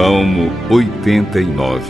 Salmo 89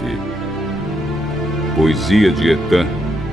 Poesia de Etan,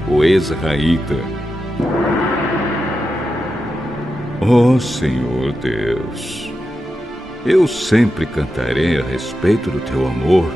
o Ezraíta Ó oh, Senhor Deus, eu sempre cantarei a respeito do teu amor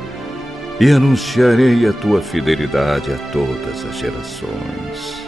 e anunciarei a tua fidelidade a todas as gerações.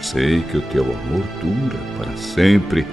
Sei que o teu amor dura para sempre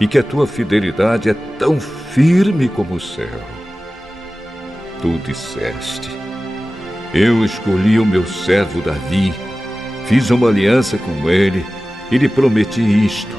e que a tua fidelidade é tão firme como o céu. Tu disseste: Eu escolhi o meu servo Davi, fiz uma aliança com ele e lhe prometi isto.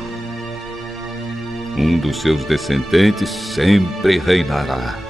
Um dos seus descendentes sempre reinará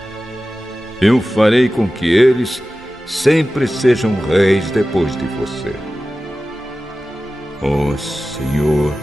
eu farei com que eles sempre sejam reis depois de você. Ó oh, Senhor,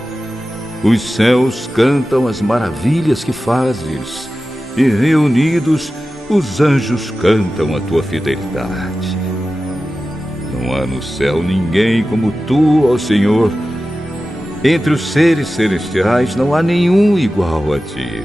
os céus cantam as maravilhas que fazes, e reunidos os anjos cantam a tua fidelidade. Não há no céu ninguém como tu, ó Senhor. Entre os seres celestiais não há nenhum igual a ti.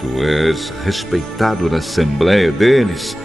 Tu és respeitado na assembleia deles,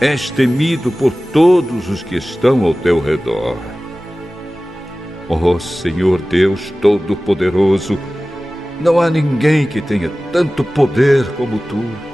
és temido por todos os que estão ao teu redor. Ó Senhor Deus Todo-Poderoso, não há ninguém que tenha tanto poder como tu.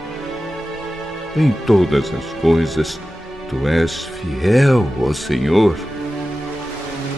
Em todas as coisas, tu és fiel, ó Senhor.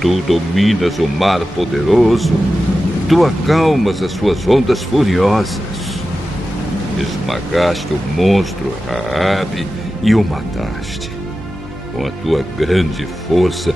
Tu dominas o mar poderoso, tu acalmas as suas ondas furiosas esmagaste o monstro Raabe e o mataste. Com a tua grande força,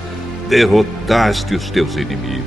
derrotaste os teus inimigos.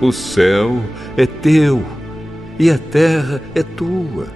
O céu é teu e a terra é tua.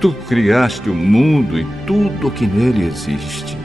Tu criaste o mundo e tudo o que nele existe.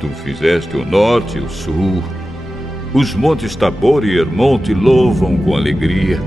Tu fizeste o norte e o sul. Os montes Tabor e Hermon te louvam com alegria.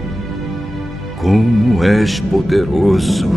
Como és poderoso!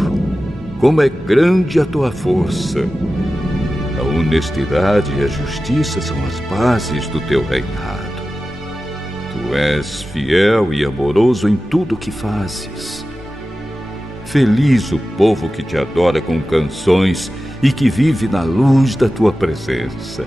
Como é grande a tua força! A honestidade e a justiça são as bases do teu reinado. Tu és fiel e amoroso em tudo o que fazes. Feliz o povo que te adora com canções e que vive na luz da tua presença.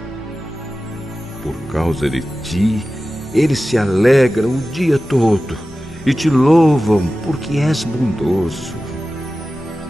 Por causa de ti, eles se alegram o dia todo e te louvam porque és bondoso.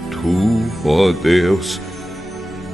Tu, ó Deus,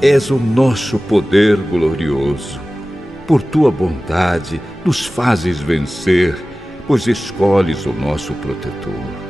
és o nosso poder glorioso. Por tua bondade nos fazes vencer, pois escolhes o nosso protetor.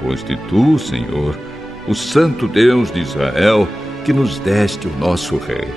Foste tu, Senhor, o Santo Deus de Israel, que nos deste o nosso Rei.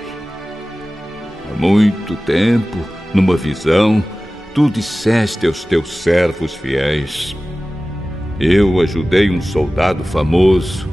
Há muito tempo, numa visão, Tu disseste aos teus servos fiéis: Eu ajudei um soldado famoso,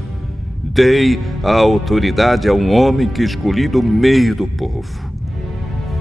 dei a autoridade a um homem que escolhi do meio do povo.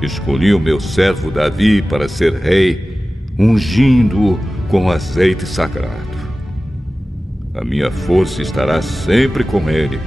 Escolhi o meu servo Davi para ser rei, ungindo-o com azeite sagrado. A minha força estará sempre com ele,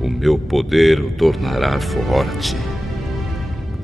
o meu poder o tornará forte.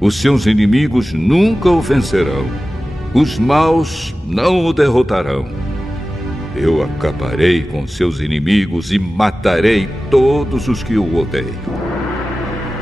Os seus inimigos nunca o vencerão os maus não o derrotarão. Eu acabarei com seus inimigos e matarei todos os que o odeiam.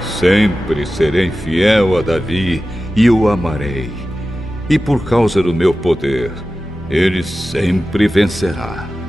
Sempre serei fiel a Davi e o amarei. E por causa do meu poder, ele sempre vencerá.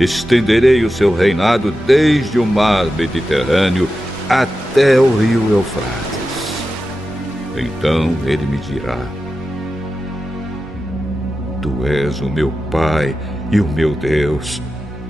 Estenderei o seu reinado desde o mar Mediterrâneo até o rio Eufrates. Então ele me dirá: Tu és o meu Pai e o meu Deus.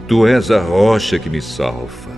Tu és a rocha que me salva.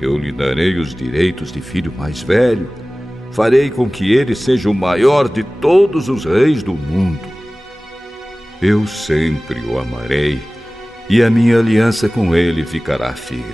Eu lhe darei os direitos de filho mais velho. Farei com que ele seja o maior de todos os reis do mundo. Eu sempre o amarei e a minha aliança com ele ficará firme.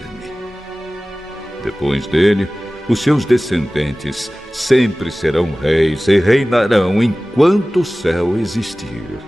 Depois dele, os seus descendentes sempre serão reis e reinarão enquanto o céu existir.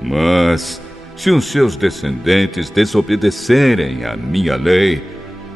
Mas, se os seus descendentes desobedecerem à minha lei,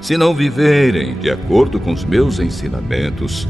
se não viverem de acordo com os meus ensinamentos,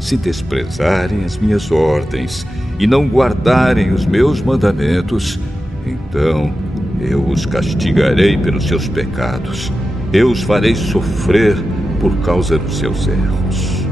se desprezarem as minhas ordens e não guardarem os meus mandamentos, então Eu os castigarei pelos seus pecados. Eu os farei sofrer por causa dos seus erros.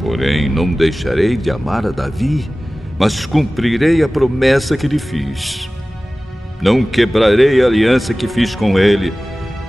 Porém, não deixarei de amar a Davi, mas cumprirei a promessa que lhe fiz. Não quebrarei a aliança que fiz com ele,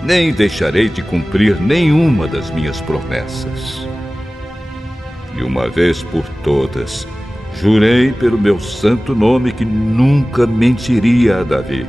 nem deixarei de cumprir nenhuma das minhas promessas. E uma vez por todas, jurei pelo meu santo nome que nunca mentiria a Davi.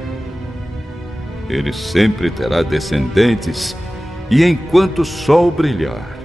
Ele sempre terá descendentes, e enquanto o sol brilhar,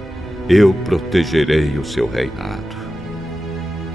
eu protegerei o seu reinado.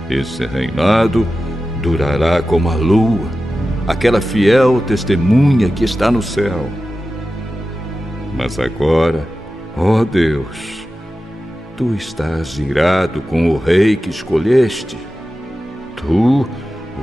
Esse reinado durará como a lua, aquela fiel testemunha que está no céu. Mas agora, ó Deus, tu estás irado com o rei que escolheste. Tu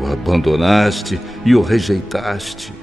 o abandonaste e o rejeitaste.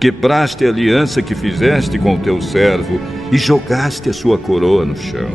Quebraste a aliança que fizeste com o teu servo e jogaste a sua coroa no chão.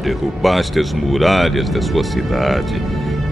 Derrubaste as muralhas da sua cidade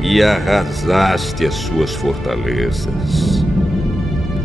e arrasaste as suas fortalezas.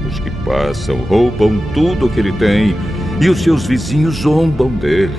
Os que passam roubam tudo o que ele tem e os seus vizinhos zombam dele.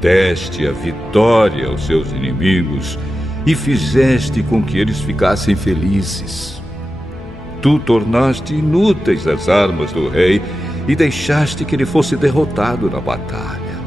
Deste a vitória aos seus inimigos e fizeste com que eles ficassem felizes. Tu tornaste inúteis as armas do rei e deixaste que ele fosse derrotado na batalha.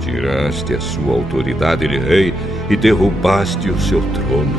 Tiraste a sua autoridade de rei e derrubaste o seu trono.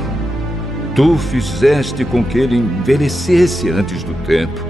Tu fizeste com que ele envelhecesse antes do tempo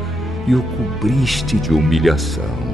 e o cobriste de humilhação.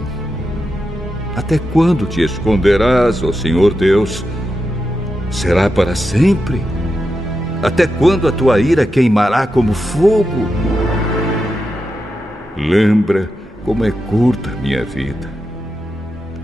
Até quando te esconderás, ó Senhor Deus? Será para sempre? Até quando a tua ira queimará como fogo? Lembra como é curta minha vida.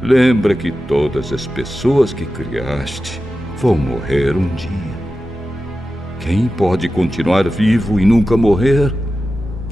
Lembra que todas as pessoas que criaste vão morrer um dia. Quem pode continuar vivo e nunca morrer?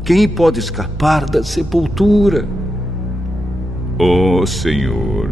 Quem pode escapar da sepultura? Oh Senhor,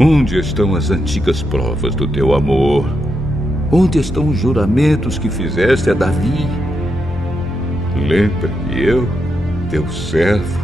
onde estão as antigas provas do teu amor? Onde estão os juramentos que fizeste a Davi? Lembra que eu, teu servo,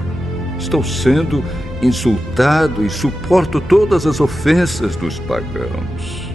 estou sendo insultado e suporto todas as ofensas dos pagãos.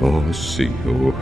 Oh Senhor,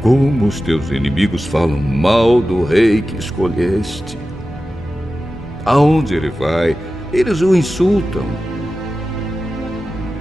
como os teus inimigos falam mal do rei que escolheste. Aonde ele vai, eles o insultam.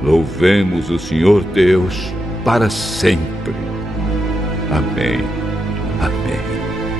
Louvemos o Senhor Deus para sempre. Amém. Amém.